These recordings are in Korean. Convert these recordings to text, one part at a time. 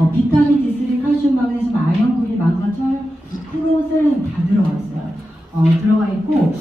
어, 비타민 D3, 칼슘, 마그네슘, 아연, 구리, 망간, 철, 크로, 셀렌 다 들어가 있어요. 어, 들어가 있고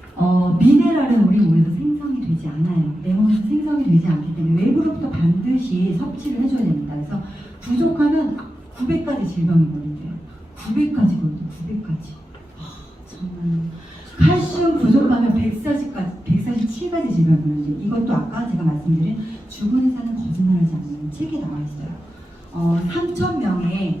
어, 미네랄은 우리 몸에서 생성이 되지 않아요. 내 몸에서 생성이 되지 않기 때문에 외부로부터 반드시 섭취를 해줘야 됩니다. 그래서 부족하면 900가지 질병이 걸린대요. 900가지 걸린대요. 900가지. 아, 정말. 칼슘 부족하면 140가지, 147가지 질병이 걸린대요. 이것도 아까 제가 말씀드린 죽은 의사는 거짓말하지 않는 책에 나와 있어요. 어, 3천 명의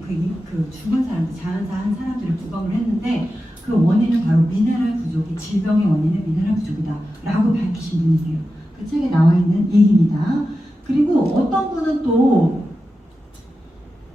그, 이- 그 죽은 사람들, 자연사 한 사람들을 부검을 했는데 그 원인은 바로 미네랄 부족이 질병의 원인은 미네랄 부족이다라고 밝히신 분이세요. 그 책에 나와 있는 얘기입니다. 그리고 어떤 분은 또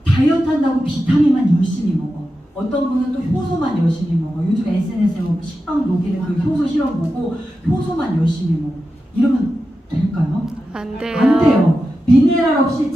다이어트 한다고 비타민만 열심히 먹어. 어떤 분은 또 효소만 열심히 먹어. 요즘 SNS에 뭐 식빵 녹이는 그 효소 실험 보고 효소만 열심히 먹어. 이러면 될까요? 안 돼요. 안 돼요. 미네랄 없이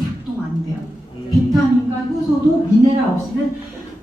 9시는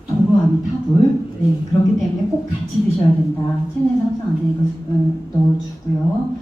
도로암이 타불 네, 그렇기 때문에 꼭 같이 드셔야 된다. 체내에서 항상 안에 이거 음, 넣어주고요.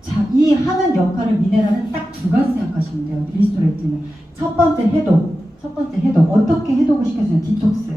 자, 이 하는 역할을 미네랄은 딱 두 가지 생각하시면 돼요. 리스토레이트는 첫 번째 해독, 첫 번째 해독 어떻게 해독을 시켜주냐 디톡스.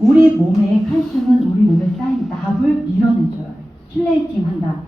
우리 몸에 칼슘은 우리 몸에 쌓인 납을 밀어내줘요. 힐레이팅 한다.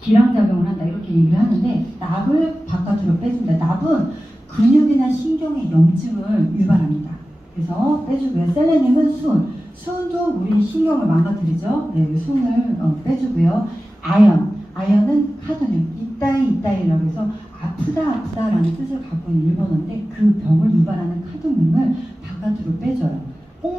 기량작용을 한다 이렇게 얘기를 하는데 납을 바깥으로 빼준다. 납은 근육이나 신경의 염증을 유발합니다. 그래서 빼주고요. 셀레늄은 순. 순도 우리 신경을 망가뜨리죠. 네, 순을 어, 빼주고요. 아연. 아연은 카드뮴. 이따이 이따이라고 해서 아프다 아프다라는 뜻을 갖고 있는 일본어인데 그 병을 유발하는 카드뮴을 바깥으로 빼줘요. 꼭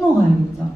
먹어야겠죠.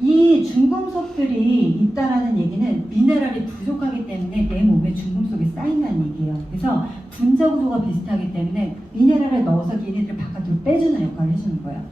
이 중금속들이 있다라는 얘기는 미네랄이 부족하기 때문에 내 몸에 중금속이 쌓인다는 얘기예요. 그래서 분자 구조가 비슷하기 때문에 미네랄을 넣어서 얘네들을 바깥으로 빼주는 역할을 해주는 거예요.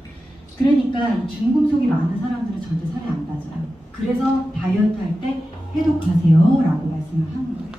그러니까 이 중금속이 많은 사람들은 절대 살이 안 빠져요. 그래서 다이어트 할 때 해독하세요 라고 말씀을 하는 거예요.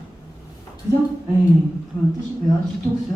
그죠? 네, 그런 뜻이고요. 디톡스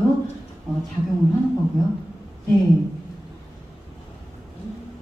어, 작용을 하는 거고요. 네.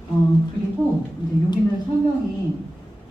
어, 그리고 이제 여기는 설명이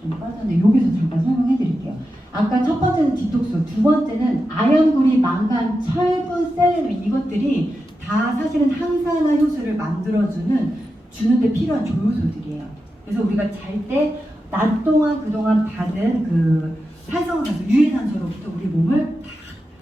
좀 빠졌는데 여기서 잠깐 설명해 드릴게요. 아까 첫 번째는 디톡스, 두 번째는 아연구리, 망간, 철분, 셀레늄 이것들이 다 사실은 항산화 효소를 만들어주는 주는데 필요한 조효소들이에요. 그래서 우리가 잘 때 낮 동안 그동안 받은 그 활성산소, 유해산소로부터 우리 몸을 다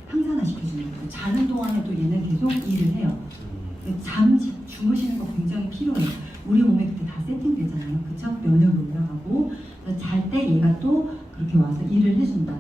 항산화시켜주는 거예요. 자는 동안에도 얘는 계속 일을 해요. 잠 주무시는 거 굉장히 필요해요. 우리 몸에 그때 다 세팅되잖아요. 그쵸? 면역이 올라가고 잘 때 얘가 또 그렇게 와서 일을 해준다.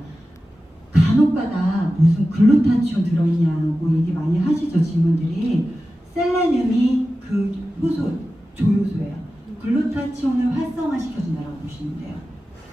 간혹가다 무슨 글루타치온 들어있냐고 얘기 많이 하시죠 질문들이 셀레늄이 그 효소 조효소예요. 글루타치온을 활성화시켜준다라고 보시면 돼요.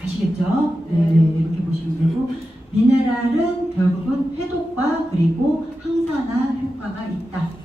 아시겠죠? 네, 이렇게 보시면 되고 미네랄은 결국은 해독과 그리고 항산화 효과가 있다.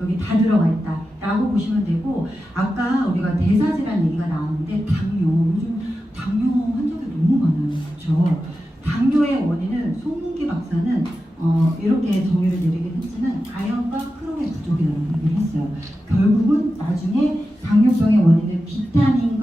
여기 다 들어가 있다 라고 보시면 되고 아까 우리가 대사질환 얘기가 나왔는데 당뇨 요즘 당뇨 환자들 너무 많아요 그렇죠 당뇨의 원인은 송문기 박사는 어, 이렇게 정의를 내리긴 했지만 아연과 크롬의 부족이라는 얘기를 했어요 결국은 나중에 당뇨병의 원인은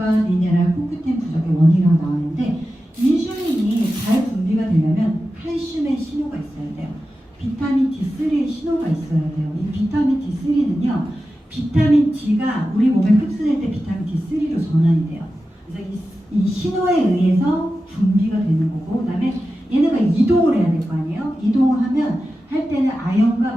비타민과 미네랄 코큐텐 부족의 원인이라고 나왔는데 인슐린이 잘 분비가 되려면 칼슘의 신호가 있어야 돼요 비타민 D3의 신호가 있어야 돼요. 이 비타민 D3는요, 비타민 D가 우리 몸에 흡수될 때 비타민 D3로 전환이 돼요. 그래서 이, 이 신호에 의해서 분비가 되는 거고, 그다음에 얘네가 이동을 해야 될 거 아니에요? 이동을 하면 할 때는 아연과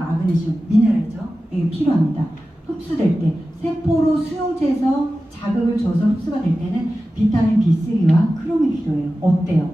마그네슘, 미네랄이죠. 이게 필요합니다. 흡수될 때 세포로 수용체에서 자극을 줘서 흡수가 될 때는 비타민 B3와 크롬이 필요해요. 어때요?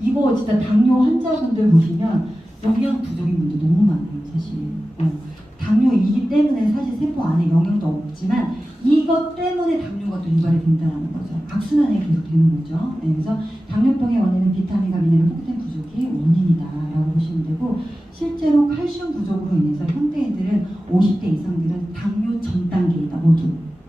이거 진짜 당뇨 환자분들 보시면 영양 부족인 분들 너무 많아요, 사실. 어. 당뇨이기 때문에 사실 세포 안에 영양도 없지만 이것 때문에 당뇨가 또 유발이 된다는 거죠. 악순환이 계속 되는 거죠. 네, 그래서 당뇨병의 원인은 비타민과 미네랄 포크텐 부족이 원인이다라고 보시면 되고 실제로 칼슘 부족으로 인해서 현대인들은 50대 이상들은 당뇨 전 단계이다 모두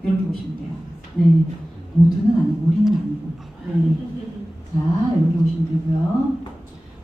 이렇게 보시면 돼요. 네, 모두는 아니고 우리는 아니고. 네. 자 이렇게 보시면 되고요.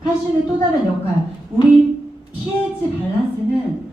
칼슘의 또 다른 역할, 우리 pH 밸런스는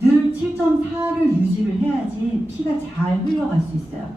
늘 7.4를 유지를 해야지 피가 잘 흘러갈 수 있어요.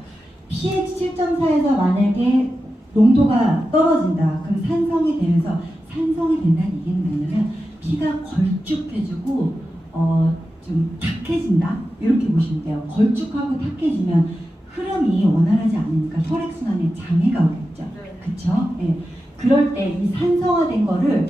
pH 7.4에서 만약에 농도가 떨어진다, 그럼 산성이 되면서 산성이 된다는 얘기는 뭐냐면 피가 걸쭉해지고 어, 좀 탁해진다 이렇게 보시면 돼요. 걸쭉하고 탁해지면 흐름이 원활하지 않으니까 혈액순환에 장애가 오겠죠. 그쵸? 예. 그럴 때 이 산성화된 거를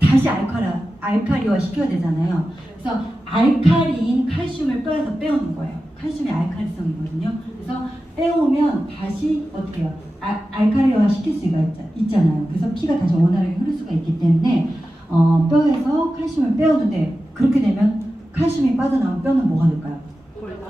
다시 알카라, 알카리화 시켜야 되잖아요. 그래서 알카리인 칼슘을 뼈에서 빼오는 거예요. 칼슘이 알카리성이거든요. 그래서 빼오면 다시 어떻게 해요? 아, 알카리화 시킬 수가 있, 있잖아요. 그래서 피가 다시 원활하게 흐를 수가 있기 때문에 어, 뼈에서 칼슘을 빼오는데 그렇게 되면 칼슘이 빠져나오면 뼈는 뭐가 될까요?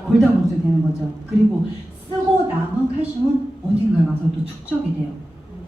골다공증 되는 거죠. 그리고 쓰고 남은 칼슘은 어딘가에 가서 또 축적이 돼요.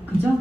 그죠?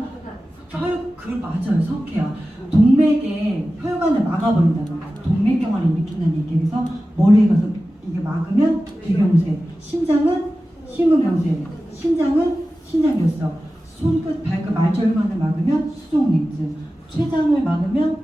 혈, 그 맞아요. 석회요. 동맥에 혈관을 막아버린다는 거. 동맥경화를 일으킨다는 얘기예요. 그래서 머리에 가서 이게 막으면 비경색, 심장은 심근경색, 신장은 신장결석, 손끝, 발끝, 말절관을 막으면 수족냉증, 췌장을 막으면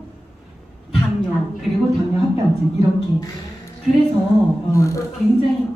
당뇨, 그리고 당뇨 합병증 이렇게. 그래서 어, 굉장히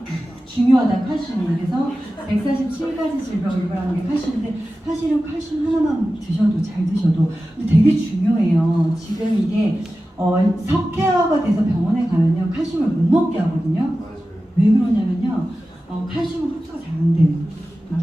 중요하다 칼슘이 그래서 147가지 질병을 유발하는 게 칼슘인데 사실은 칼슘 하나만 드셔도 잘 드셔도 되게 중요해요 지금 이게 어, 석회화가 돼서 병원에 가면요 칼슘을 못 먹게 하거든요 맞아요. 왜 그러냐면요 어, 칼슘은 흡수가 잘 안 돼요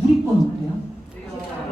우리 건 어때요?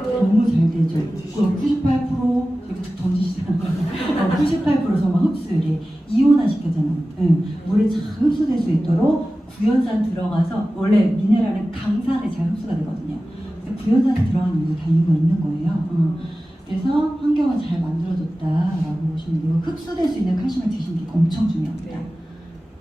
너무 잘 되죠. 그98% 이렇게 던지시잖아요. 98% 정말 흡수율이 이온화 시켜잖아요. 응. 물에 잘 흡수될 수 있도록 구연산 들어가서 원래 미네랄은 강산에 잘 흡수가 되거든요. 근데 구연산에 들어가는 이유가 다 이유가 있는 거예요. 응. 그래서 환경을 잘 만들어줬다라고 보시면 되고 흡수될 수 있는 칼슘을 드시는 게 엄청 중요합니다.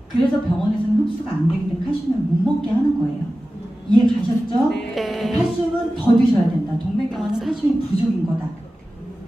그래서 병원에서는 흡수가 안 되기 때문에 칼슘을 못 먹게 하는 거예요. 이해 가셨죠? 네. 칼슘은 더 드셔야 된다. 동맥경화는 칼슘이 부족인 거다.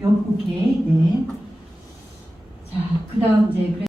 요 오케이 네. 자 그 다음 이제 그래.